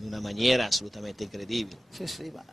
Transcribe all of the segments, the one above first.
in una maniera assolutamente incredibile. Sì, sì, ma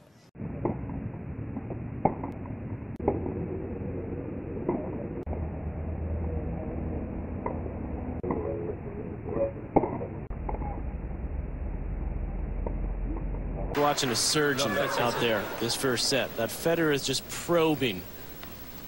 Watching a surgeon out there this first set. That Federer is just probing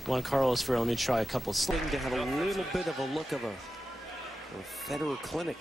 Juan Carlos Ferrero. Let me try a couple. sl- to have a little bit of a look of a, a Federer clinic.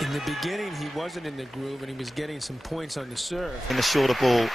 In the beginning, he wasn't in the groove, and he was getting some points on the serve. in the shorter ball.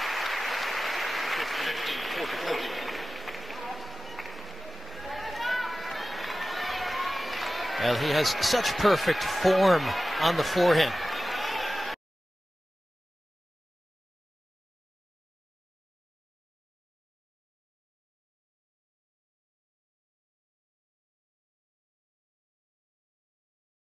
Well, he has such perfect form on the forehand.